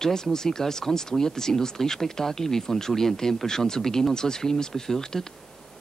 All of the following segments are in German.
Jazzmusik als konstruiertes Industriespektakel, wie von Julian Temple schon zu Beginn unseres Filmes befürchtet?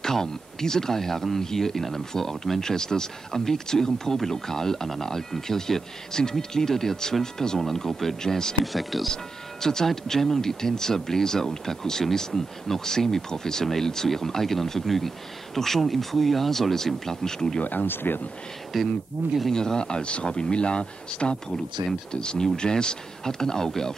Kaum. Diese drei Herren hier in einem Vorort Manchesters, am Weg zu ihrem Probelokal an einer alten Kirche, sind Mitglieder der Zwölf-Personen-Gruppe Jazz Defectors. Zurzeit jammen die Tänzer, Bläser und Perkussionisten noch semi-professionell zu ihrem eigenen Vergnügen. Doch schon im Frühjahr soll es im Plattenstudio ernst werden. Denn kein geringerer als Robin Millar, Starproduzent des New Jazz, hat ein Auge auf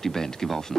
die Band geworfen.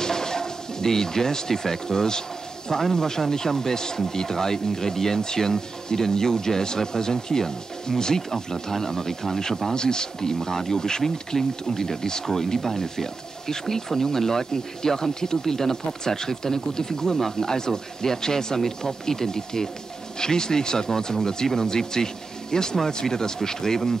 Die Jazz Defectors vereinen wahrscheinlich am besten die drei Ingredienzien, die den New Jazz repräsentieren. Musik auf lateinamerikanischer Basis, die im Radio beschwingt klingt und in der Disco in die Beine fährt. Gespielt von jungen Leuten, die auch am Titelbild einer Popzeitschrift eine gute Figur machen. Also der Jazzer mit Pop-Identität. Schließlich seit 1977 erstmals wieder das Bestreben,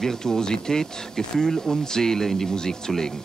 Virtuosität, Gefühl und Seele in die Musik zu legen.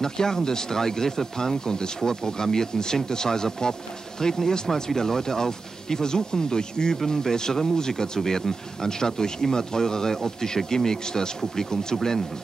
Nach Jahren des Drei-Griffe-Punk und des vorprogrammierten Synthesizer-Pop treten erstmals wieder Leute auf, die versuchen, durch Üben bessere Musiker zu werden, anstatt durch immer teurere optische Gimmicks das Publikum zu blenden.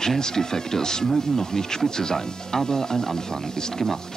Die Jazz Defectors mögen noch nicht spitze sein, aber ein Anfang ist gemacht.